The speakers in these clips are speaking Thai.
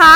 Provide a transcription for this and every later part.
คะ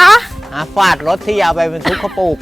หาฟาดรถที่เอาไปบรรทุกข้าวปลูก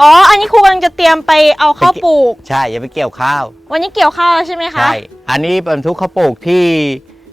อ๋อ อันนี้ครูกำลังจะเตรียมไปเอาข้าวปลูก ใช่อย่าไปเกี่ยวข้าว วันนี้เกี่ยวข้าวแล้วใช่ไหมคะ ใช่อันนี้บรรทุกข้าวปลูกที่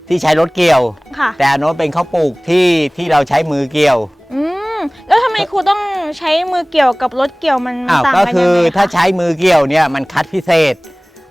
ที่ใช้รถเกี่ยว ค่ะ แต่อันโน้นเป็นข้าวปลูกที่ที่เราใช้มือเกี่ยว อืม แล้วทำไมครูต้องใช้มือเกี่ยวกับรถเกี่ยวมันอ้าวต่างก็กันคืยังอไงถ้าคะใช้มือเกี่ยวเนี่ยมันคัดพิเศษ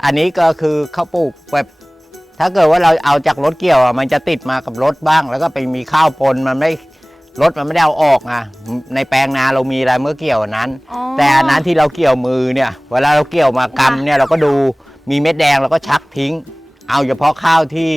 อันนี้ก็คือข้าวปลูกแบบถ้าเกิดว่าเราเอาจากรถเกี่ยวอะมันจะติดมากับรถบ้าง แล้วก็ไปมีข้าวปนมันไม่ รถมันไม่ได้เอาออกอะในแปลงนาเรามีอะไรเมื่อเกี่ยวอันนั้น อ๋อแต่อันนั้นที่เราเกี่ยวมือเนี่ย เวลาเราเกี่ยวมากำค่ะเนี่ยเราก็ดูมีเม็ดแดงเราก็ชักทิ้ง เอาเฉพาะข้าวที่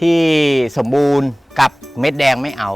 ที่สมบูรณ์กับเม็ดแดงไม่เอา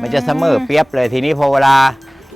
มันจะเสมอเปรียบเลยทีนี้พอเวลา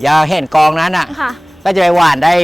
ยาเห็นกองนั้นอะ ค่ะก็จะไปหว่านได้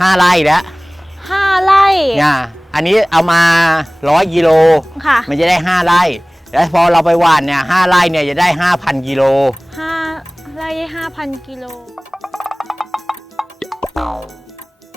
ห้าไร่แล้วห้าไร่เนี่ยอันนี้เอามาร้อยกิโล ค่ะ มันจะได้ห้าไร่ แล้วพอเราไปหว่านเนี่ยห้าไร่เนี่ยจะได้ห้าพันกิโล ห้าไร่ได้ห้าพันกิโล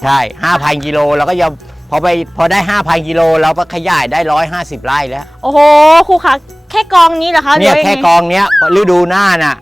ใช่ห้าพันกิโลเราก็จะพอไปพอได้ห้าพันกิโลเราก็ขยายได้ร้อยห้าสิบไร่แล้ว โอ้โหครูคะแค่กองนี้เหรอคะเนี่ยหรืว่าแค่งไงกองเนี้ยฤดูหน้าน่ะ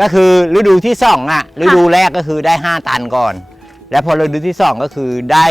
ก็คือฤดูที่สองอะฤดูแรกก็คือได้ 5 ตันก่อน แล้วพอฤดูที่สองก็คือได้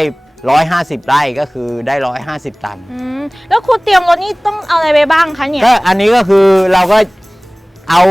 ร้อยห้าสิบไร่ก็คือได้ร้อยห้าสิบตัน อืมแล้วครูเตรียมรถนี่ต้องเอาอะไรไปบ้างคะเนี่ย ก็อันนี้ก็คือเราก็เอา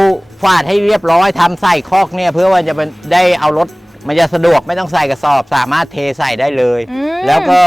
ฝาดให้เรียบร้อยทำใส่คอกเนี่ยเพื่อว่าจะเป็นได้เอารถมันจะสะดวกไม่ต้องใส่กระสอบ สามารถเทใส่ได้เลย อืม แล้วก็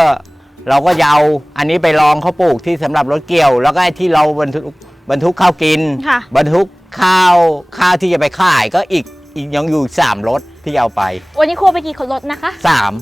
เราก็จะเอาอันนี้ไปรองข้าวปลูกที่สำหรับรถเกี่ยว แล้วก็ไอ้ที่เราบรรทุกบรรทุกข้าวกิน ค่ะ บรรทุกข้าวข้าวที่จะไปขายก็อีกอีกยังอยู่สามรถที่เอาไปวันนี้ครูเอาไปกี่คนรถนะคะ สาม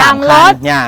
สามคันรถเนี่ย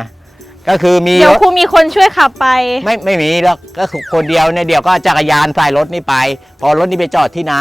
ก็คือมีเดี๋ยวรถครูมีคนช่วยขับไป ไม่ไม่มีแล้วก็คือคนเดียวเนี่ยเดี๋ยวก็จักรยานใส่รถนี่ไป พอรถนี่ไปจอดที่นา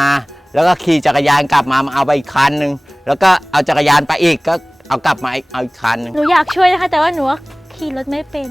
แล้วก็ขี่จักรยานกลับมามาเอาไปอีกคันหนึ่งแล้วก็เอาจักรยานไปอีกก็เอากลับมาอีกเอาอีกคันหนึ่งหนูอยากช่วยนะคะแต่ว่าหนูว่าขี่รถไม่เป็น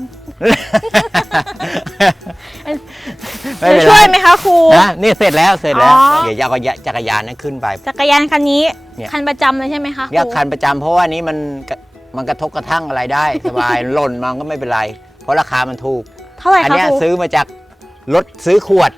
หไม่นูเป็นช่วยไรไหมคะครูนะนี่เสร็จแล้วเสร็จแล้วอ๋อเดี๋ยวจะเอาจักรยานนั้นขึ้นไป จักรยานคันนี้เนี่ยคันประจำเลยใช่ไหมคะเรียกครูคันประจำเพราะว่านี้มันกระ มันกระทบกระทั่งอะไรได้ สบาย หล่นมันก็ไม่เป็นไร เพราะราคามันถูก เท่าไหร่อันคะเนี้ยครูซื้อมาจากรถซื้อขวด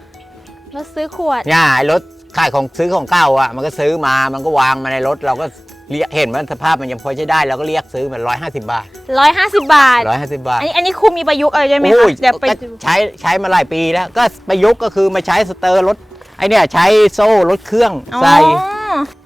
รถซื้อขวด เนี่ยไอ้รถขายของซื้อของเก่าอะ มันก็ซื้อมามันก็วางมาในรถเราก็เรียกเห็นมันสภาพมันยังพอใช้ได้เราก็เรียกซื้อมันร้อยห้าสิบบาท150 บาท ร้อยห้าสิบบาท อันนี้อันนี้ครูมีประยุกต์อะไรใช่ไหมโอ้คะยเดี๋ยวไปก็ดูใช้ใช้มาหลายปีแล้ว ก็ประยุกต์ก็คือมาใช้สเตอร์รถไอเนี่ยใช้โซ่รถเครื่องอ๋อใส่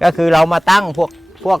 ก็คือเรามาตั้งพวกพวก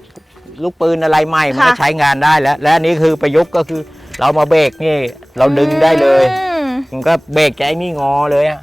ลูกปืนอะไรใหม่มันก็ค่ะใช้งานได้แล้ว และอันนี้คือประยุกต์ก็คือเรามาเบรกนี่เราดึงได้เลย อืมมันก็เบรกจะไอ้นี่งอเลยอะ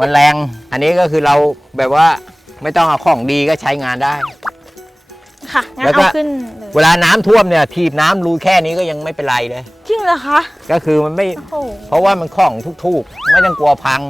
มันแรง อันนี้ก็คือเราแบบว่าไม่ต้องเอาของดีก็ใช้งานได้ ค่ะงั้นแล้วก็ เอาขึ้นเลยเวลาน้ำท่วมเนี่ยทีบน้ำรูแค่นี้ก็ยังไม่เป็นไรเลย จริงเหรอคะก็คือมันไม่ โอ้โหเพราะว่ามันของถูกๆ ไม่ต้องกลัวพัง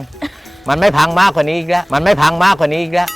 มันไม่พังมากกว่านี้อีกแล้ว มันไม่พังมากกว่านี้อีกแล้ว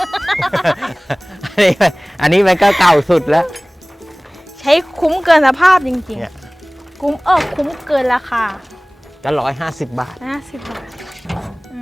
อันนี้อันนี้มันก็เก่าสุดแล้วใช้คุ้มเกินสภาพจริงเนี่ย ๆ คุ้มเออคุ้มเกินราคาก็ร้อยห้าสิบบาท50บาทอื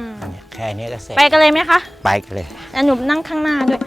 มอันเนี้ยแค่นี้ก็เสร็จไปกันเลยไหมคะ ไปกันเลย แล้วหนูนั่งข้างหน้าด้วย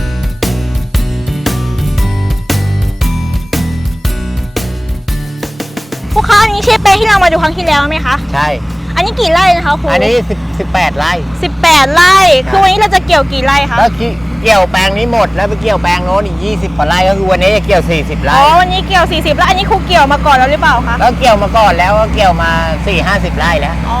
คะอันนี้ใช่เป้ที่เรามาดูครั้งที่แล้วไหมคะ ใช่ อันนี้กี่ไร่นะคะครูอันนี้สิบสิบแปดไร่สิบแปดไร่ คือวันนี้เราจะเกี่ยวกี่ไร่คะ แล้วกี่เกี่ยวแปลงนี้หมดแล้วไปเกี่ยวแปลงโน้นอีกยี่สิบกว่าไร่ก็คือวันนี้จะเกี่ยวสี่สิบไร่ อ๋อ วันนี้เกี่ยว 40 แล้วอันนี้ครูเกี่ยวมาก่อนแล้วหรือเปล่าคะ แล้วเกี่ยวมาก่อนแล้วก็เกี่ยวมาสี่ห้าสิบไร่แล้ว อ๋อ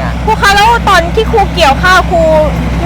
เนี่ยครูคะแล้วตอนที่ครูเกี่ยวข้าวครู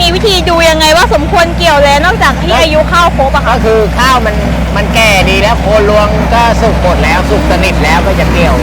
มีวิธีดูยังไงว่าสมควรเกี่ยวแล้วนอกจากที่อายุข้าวครบอะก็คะคือข้าวมันมันแก่ดีแล้วโคนรวงก็สุกหมดแล้วสุกสนิทแล้วก็จะเกี่ยว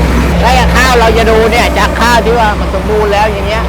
แล้วอย่างข้าวเราจะดูเนี่ยจากข้าวที่ว่ามันสมบูรณ์แล้วอย่างเงี้ย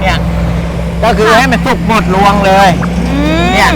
เนี่ยก็คือให้มันสุกหมดรวงเลยอืม เนี่ย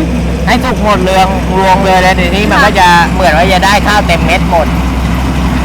ให้สุกหมดเรืองรวงเลยแล้วทีนี้มันค่ะ ก็จะเหมือนว่าจะได้ข้าวเต็มเม็ดหมด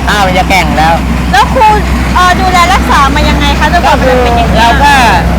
ข้าวมันจะแก่งแล้ว แล้วครูเอ่อดูแลรักษามายังไงคะจนกก็ว่ามันคือจะเป็นอย่างนี้เราก็อะ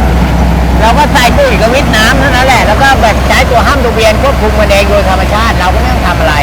เราก็ใส่ปุ๋ยกับวิทน้ำเท่านั้นแหละแล้วก็แบบใช้ตัวห้ามตัวเวียนควบคุมมันเองโดยธรรมชาติเราก็ไม่ต้องทำอะไร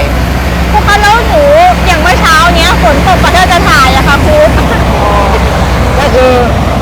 ครูคะแล้วหนูอย่างเมื่อเช้าเนี้ยฝนตกก่อนที่เราจะถ่ายอะค่ะครูก็คือ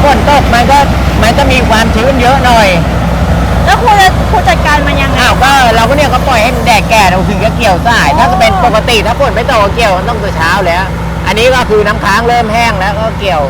ฝนตกมันก็มันก็มีความชื้นเยอะหน่อยแล้วครูจะครูจัดการมันยังไงอ้าวก็เราก็เนี่ยก็ปล่อยให้มันแดดแก่เราถึงจะเกี่ยวสายอ๋อถ้าก็เป็นปกติถ้าฝนไม่ตกก็เกี่ยวมันต้องตัวเช้าแล้ว อันนี้ก็คือน้ำค้างเริ่มแห้งแล้วก็เกี่ยว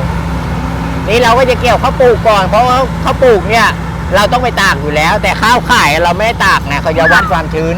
นี่เราก็จะเกี่ยวข้าวปลูกก่อนเพราะว่าข้าวปลูกเนี่ย เราต้องไปตากอยู่แล้ว แต่ข้าวข่ายเราไม่ได้ตากไงเขาจะวัดความชื้น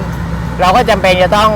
เราก็จำเป็นจะต้อง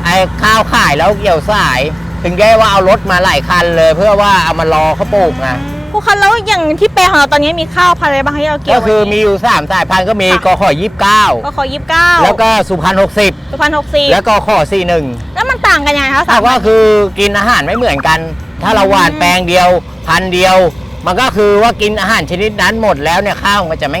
ไอ้ข้าวข่ายแล้วเกี่ยวสาย ถึงได้ว่าเอารถมาหลายคันเลย เพื่อว่าเอามารอข้าวปลูกไงครูคะแล้วอย่างที่แปลงของเราตอนนี้มีข้าวพันธุ์อะไรบ้างคะที่เราเกี่ยวก็คือมีอยู่สามสายพันธุ์ก็มีกขอยี่สิบเก้าก็ขอยี่สิบเก้าแล้วก็สุพรรณหกสิบสุพรรณหกสี่แล้วก็ขอสี่หนึ่งแล้วมันต่างกันยังไงคะสาแต่มว่าคือกินอาหารไม่เหมือนกัน ถ้าเราหว่านแปลงเดียวพันธุ์เดียว มันก็คือว่ากินอาหารชนิดนั้นหมดแล้วเนี่ยข้าวมันจะไม่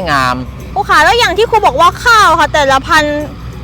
งาม ครูคะแล้วอย่างที่ครูบอกว่าข้าวค่ะ แต่ละพันธุ์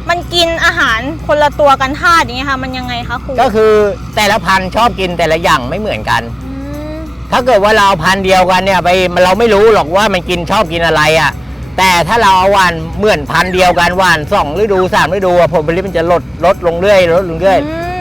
มันกินอาหารคนละตัวกันธาตุอย่างเงี้ยค่ะ มันยังไงคะครูก็คือแต่ละพันธุ์ชอบกินแต่ละอย่างไม่เหมือนกัน อืมถ้าเกิดว่าเราเอาพันธุ์เดียวกันเนี่ยไปเราไม่รู้หรอกว่ามันกินชอบกินอะไรอะแต่ถ้าเราเอาหวานเหมือนพันธุ์เดียวกันหวานสองฤดูสามฤดูอะผลผลิตมันจะลดลดลงเรื่อยลดลงเรื่อย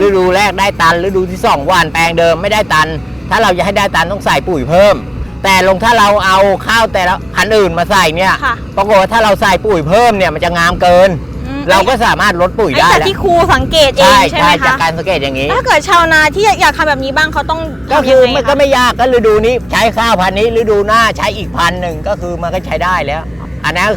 ฤดูแรกได้ตันฤดูที่สองหวานแปลงเดิมไม่ได้ตัน ถ้าเราจะให้ได้ตันต้องใส่ปุ๋ยเพิ่ม แต่ลงถ้าเราเอาข้าวแต่ละพันธุ์อื่นมาใส่เนี่ยค่ะ ปรากฏว่าถ้าเราใส่ปุ๋ยเพิ่มเนี่ยมันจะงามเกิน อืมเราก็สามารถลดปุ๋ยไอ้ได้จากแล้วที่ครูสังเกตเองใช่ใช่ไหใช่มจากคะการสังเกตอย่างนี้ ถ้าเกิดชาวนาที่อยากทำแบบนี้บ้างเขาต้องก็ทำคืยังอไงมันก็คะไม่ยากก็ฤดูนี้ใช้ข้าวพันธุ์นี้ฤดูหน้าใช้อีกพันธุ์หนึ่งก็คือมันก็ใช้ได้แล้ว อันนั้นก็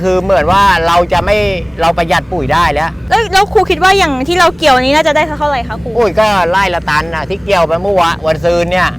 คือเหมือนว่าเราจะไม่เราประหยัดปุ๋ยได้แล้วแล้วแล้วครูคิดว่าอย่างที่เราเกี่ยวนี้น่าจะได้สักเท่าไหร่คะครู อุ้ยก็ไล่ละตันนะที่เกี่ยวไปเมื่อวานวันซืนเนี่ย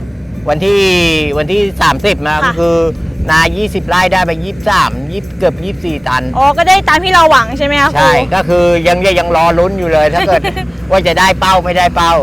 วันที่วันที่ 30นะก็คือนา 20 ไร่ได้ไป 23 20 เกือบ 24 ตัน อ๋อก็ได้ตามที่เราหวังใช่ไหมคะครู ใช่ก็คือยังยังยังรอลุ้นอยู่เลย ถ้าเกิด ว่าจะได้เป้าไม่ได้เป้า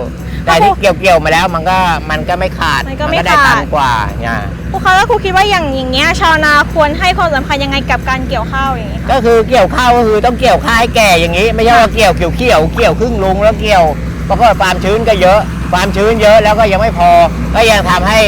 แต่ที่เกี่ยวเกี่ยวๆมาแล้วมันก็มันก็ไม่ขาดมันก็ไม่ได้ขาตัดนกว่าเนี่ย ครูคะแล้วครูคิดว่าอย่างอย่างเงี้ยชาวนาควรให้ความสำคัญยังไงกับการเกี่ยวข้าวอย่างนี้ก็คือเกี่ยวข้าวก็คือต้องเกี่ยวข้าวให้แก่อย่างนี้ ไม่ใช่ว่าเกี่ยวเกี่ยวเกี่ยวเกี่ยวครึ่งลุงแล้วเกี่ยวเพราะว่าความชื้นก็เยอะ ความชื้นเยอะแล้วก็ยังไม่พอ ก็ยังทำให้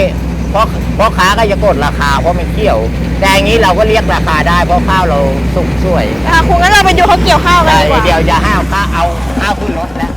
พ่อพ่อค้าก็จะกดราคาเพราะมันเกี่ยว แต่อย่างนี้เราก็เรียกราคาได้เพราะข้าวเราสุกสวยค่ะครูงั้นเราไปดูเขาเกี่ยวข้าวกันแต่ดีกว่า เดี๋ยวจะให้เอาข้าวเอาข้าวขึ้นรถแล้ว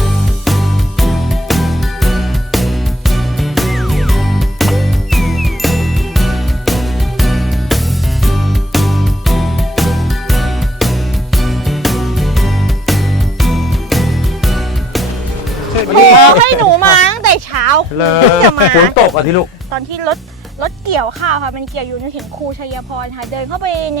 เช้าเลครูยจะมา ฝนตกอะที่ลูก ตอนที่รถรถเกี่ยวข้าวค่ะ มันเกี่ยวอยู่หนูเห็นครูชัยพรค่ะ เดินเข้าไปใน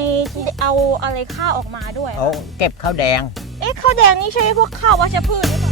เอาอะไรข้าวออกมาด้วย เขาเก็บข้าวแดง เอ๊ะข้าวแดงนี่ใช่พวกข้าววัชพืชหรือเปล่า